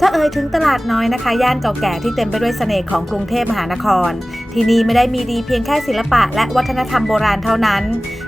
ถ้าเอ่ยถึงตลาดน้อยนะคะ ย่านเก่าแก่ที่เต็มไปด้วยเสน่ห์ของกรุงเทพมหานคร ที่นี่ไม่ได้มีดีเพียงแค่ศิลปะและวัฒนธรรมโบราณเท่านั้น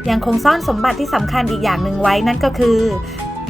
ยังคงซ่อนสมบัติที่สำคัญอีกอย่างหนึ่งไว้นั่นก็คือ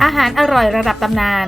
อาหารอร่อยระดับตำนาน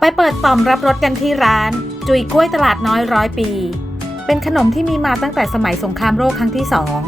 ไปเปิดต่อมรับรสกันที่ร้าน จุยกล้วยตลาดน้อยร้อยปี เป็นขนมที่มีมาตั้งแต่สมัยสงครามโลกครั้งที่สอง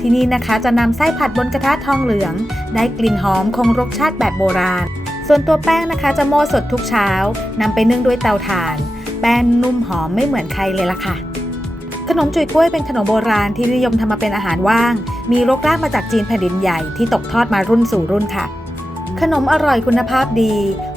ที่นี่นะคะจะนำไส้ผัดบนกระทะทองเหลือง ได้กลิ่นหอมคงรสชาติแบบโบราณ ส่วนตัวแป้งนะคะจะโม่สดทุกเช้านำไปนึ่งด้วยเตาถ่าน แป้งนุ่มหอมไม่เหมือนใครเลยล่ะค่ะ ขนมจุยกล้วยเป็นขนมโบราณที่นิยมทำมาเป็นอาหารว่าง มีรกรากมาจากจีนแผ่นดินใหญ่ที่ตกทอดมารุ่นสู่รุ่นค่ะ ขนมอร่อยคุณภาพดี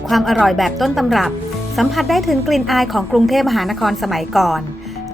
ความอร่อยแบบต้นตำรับ สัมผัสได้ถึงกลิ่นอายของกรุงเทพมหานครสมัยก่อน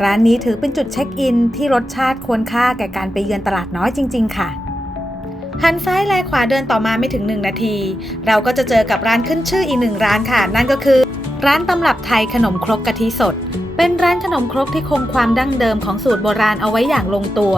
ร้านนี้ถือเป็นจุดเช็คอินที่รสชาติควรค่าแก่การไปเยือนตลาดน้อยจริง ๆ ค่ะ หันซ้ายแลขวาเดินต่อมาไม่ถึง 1 นาที เราก็จะเจอกับร้านขึ้นชื่ออีกหนึ่งร้านค่ะ นั่นก็คือ ร้านตำรับไทยขนมครกกะทิสด เป็นร้านขนมครกที่คงความดั้งเดิมของสูตรโบราณเอาไว้อย่างลงตัว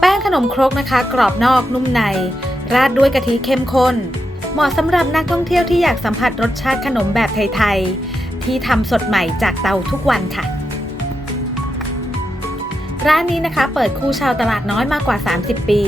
แป้งขนมครกนะคะ กรอบนอกนุ่มใน ราดด้วยกะทิเข้มข้น เหมาะสำหรับนักท่องเที่ยวที่อยากสัมผัสรสชาติขนมแบบไทยๆที่ทำสดใหม่จากเตาทุกวันค่ะ ร้านนี้นะคะ เปิดคู่ชาวตลาดน้อยมากกว่า 30 ปี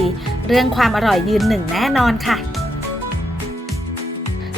เรื่องความอร่อยยืนหนึ่งแน่นอนค่ะ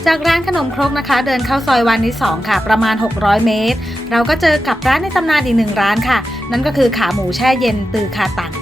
จากร้านขนมครกนะคะ เดินเข้าซอยวันที่2ค่ะ ประมาณ 600 เมตร เราก็เจอกับร้านในตำนานอีกหนึ่งร้านค่ะ นั่นก็คือขาหมูแช่เย็นตือคาตัง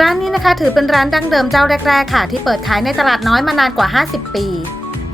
ร้านนี้นะคะถือเป็นร้านดั้งเดิมเจ้าแรก ๆ ค่ะ ที่เปิดขายในตลาดน้อยมานานกว่า 50 ปี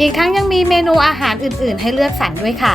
อีกทั้งยังมีเมนูอาหารอื่น ๆ ให้เลือกสรรด้วยค่ะ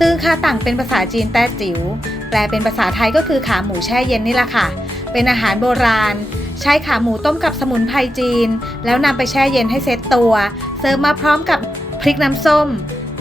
ตือคาตังเป็นภาษาจีนแต้จิ๋ว แปลเป็นภาษาไทยก็คือขาหมูแช่เย็นนี่แหละค่ะ เป็นอาหารโบราณ ใช้ขาหมูต้มกับสมุนไพรจีน แล้วนำไปแช่เย็นให้เซ็ตตัว เสิร์ฟมาพร้อมกับพริกน้ำส้ม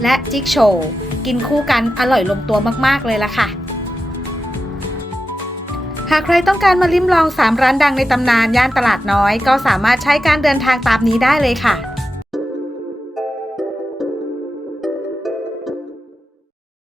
และจิ๊กโชว์กินคู่กันอร่อยลงตัวมาก ๆ เลยล่ะค่ะ หากใครต้องการมาลิ้มลอง 3 ร้านดังในตำนานย่านตลาดน้อย ก็สามารถใช้การเดินทางตามนี้ได้เลยค่ะ